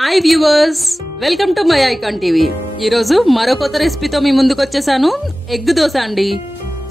Hi viewers welcome to my icon TV ఈరోజు మరో కొత్త రెసిపీతో మీ ముందుకు వచ్చేసాను ఎగ్ దోశ అండి.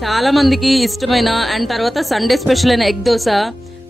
చాలా మందికి ఇష్టమైన అండ్ తర్వాత సండే స్పెషల్ అయిన ఎగ్ దోశ.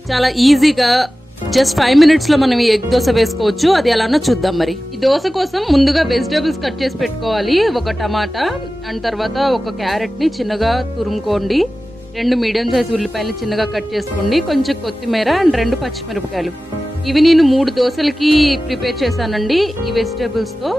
చాలా ఈజీగా జస్ట్ ఫైవ్ మినిట్స్లో మనం ఈ ఎగ్ దోశ వేసుకోవచ్చు. అది ఎలానో చూద్దాం మరి. ఈ దోశ కోసం ముందుగా వెజిటేబుల్స్ కట్ చేసి పెట్టుకోవాలి. ఒక టమాటా అండ్ తర్వాత ఒక క్యారెట్ని చిన్నగా తురుముకోండి. రెండు మీడియం సైజ్ ఉల్లిపాయలు చిన్నగా కట్ చేసుకోండి. కొంచెం కొత్తిమీర అండ్ రెండు పచ్చిమిరపకాయలు. ఇవి నేను మూడు దోశలకి ప్రిపేర్ చేశానండి ఈ వెజిటేబుల్స్తో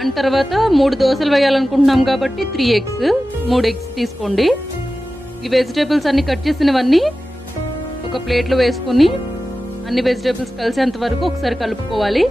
అండ్ తర్వాత మూడు దోశలు వేయాలనుకుంటున్నాం కాబట్టి త్రీ ఎగ్స్ మూడు ఎగ్స్ తీసుకోండి. ఈ వెజిటేబుల్స్ అన్ని కట్ చేసినవన్నీ ఒక ప్లేట్లో వేసుకొని అన్ని వెజిటేబుల్స్ కలిసేంత వరకు ఒకసారి కలుపుకోవాలి.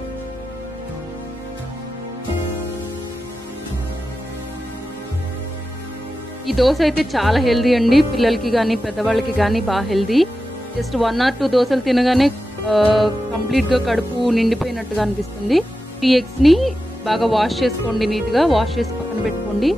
ఈ దోశ అయితే చాలా హెల్దీ అండి పిల్లలకి కానీ పెద్దవాళ్ళకి కానీ బాగా healthy. Just one or two దోశలు తినగానే కంప్లీట్గా కడుపు నిండిపోయినట్టుగా అనిపిస్తుంది. టీ ఎగ్స్ని బాగా వాష్ చేసుకోండి నీట్గా వాష్ చేసి పక్కన పెట్టుకోండి.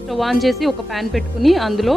స్టవ్ ఆన్ చేసి ఒక ప్యాన్ పెట్టుకుని అందులో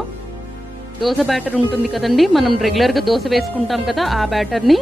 దోశ బ్యాటర్ ఉంటుంది కదండి మనం రెగ్యులర్గా దోశ వేసుకుంటాం కదా ఆ బ్యాటర్ని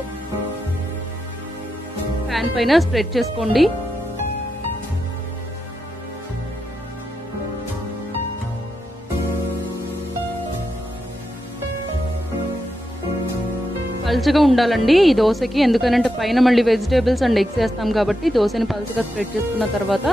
ప్యాన్ పైన స్ప్రెడ్ చేసుకోండి. పల్చగా ఉండాలండి ఈ దోశకి. ఎందుకనంటే పైన మళ్ళీ వెజిటేబుల్స్ అండ్ ఎగ్స్ వేస్తాం కాబట్టి దోశని పల్చగా స్ప్రెడ్ చేసుకున్న తర్వాత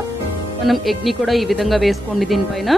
మనం ఎగ్ని కూడా ఈ విధంగా వేసుకోండి దీనిపైన.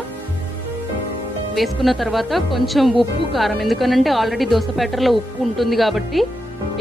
వేసుకున్న తర్వాత కొంచెం ఉప్పు కారం. ఎందుకనంటే ఆల్రెడీ దోశ బ్యాటర్లో ఉప్పు ఉంటుంది కాబట్టి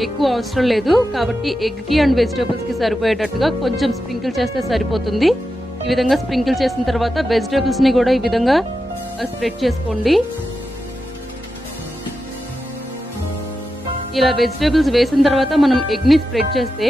ఎక్కువ అవసరం లేదు. కాబట్టి ఎగ్కి అండ్ వెజిటేబుల్స్కి సరిపోయేటట్టుగా కొంచెం స్ప్రింకిల్ చేస్తే సరిపోతుంది. ఈ విధంగా స్ప్రింకిల్ చేసిన తర్వాత వెజిటేబుల్స్ని కూడా ఈ విధంగా స్ప్రెడ్ చేసుకోండి. ఇలా వెజిటేబుల్స్ వేసిన తర్వాత మనం ఎగ్ని స్ప్రెడ్ చేస్తే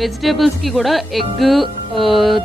వెజిటేబుల్స్కి కూడా ఎగ్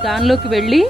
దానిలోకి వెళ్ళి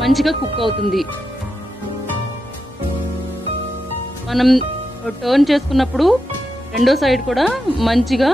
మంచిగా కుక్ అవుతుంది. మనం టర్న్ చేసుకున్నప్పుడు రెండో సైడ్ కూడా మంచిగా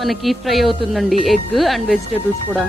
మనకి ఫ్రై అవుతుందండి ఎగ్ అండ్ వెజిటేబుల్స్ కూడా.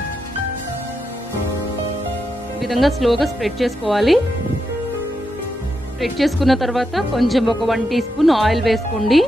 ఈ విధంగా స్లోగా స్ప్రెడ్ చేసుకోవాలి. స్ప్రెడ్ చేసుకున్న తర్వాత కొంచెం ఒక వన్ టీ స్పూన్ ఆయిల్ వేసుకోండి.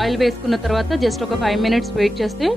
ఆయిల్ వేసుకున్న తర్వాత జస్ట్ ఒక ఫైవ్ మినిట్స్ వెయిట్ చేస్తే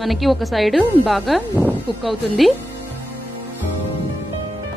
మనకి ఒక సైడ్ బాగా కుక్ అవుతుంది.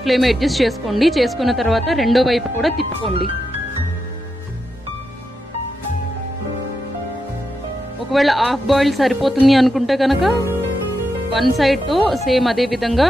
ఫ్లేమ్ అడ్జస్ట్ చేసుకోండి. చేసుకున్న తర్వాత రెండో వైపు కూడా తిప్పుకోండి. ఒకవేళ హాఫ్ బాయిల్ సరిపోతుంది అనుకుంటే కనుక వన్ సైడ్తో సేమ్ అదే విధంగా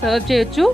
సర్వ్ చేయొచ్చు.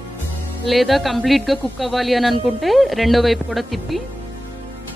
లేదా కంప్లీట్గా కుక్ అవ్వాలి అని అనుకుంటే రెండో వైపు కూడా తిప్పి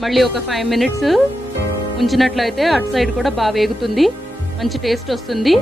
మళ్ళీ ఒక ఫైవ్ మినిట్స్ ఉంచినట్లయితే అటు సైడ్ కూడా బాగా వేగుతుంది. మంచి టేస్ట్ వస్తుంది.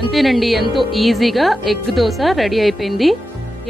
అంతేనండి ఎంతో ఈజీగా ఎగ్ దోశ రెడీ అయిపోయింది.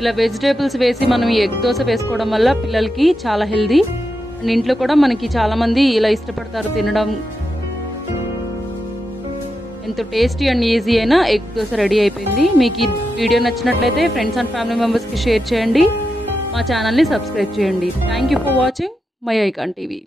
ఇలా వెజిటేబుల్స్ వేసి మనం ఈ ఎగ్ దోశ వేసుకోవడం వల్ల పిల్లలకి చాలా హెల్దీ. అండ్ ఇంట్లో కూడా మనకి చాలామంది ఇలా ఇష్టపడతారు తినడం. ఎంతో టేస్టీ అండ్ ఈజీ అయిన ఎగ్ దోశ రెడీ అయిపోయింది. మీకు ఈ వీడియో నచ్చినట్లయితే ఫ్రెండ్స్ అండ్ ఫ్యామిలీ మెంబర్స్కి షేర్ చేయండి. మా ఛానల్ని సబ్స్క్రైబ్ చేయండి. Thank you for watching my icon TV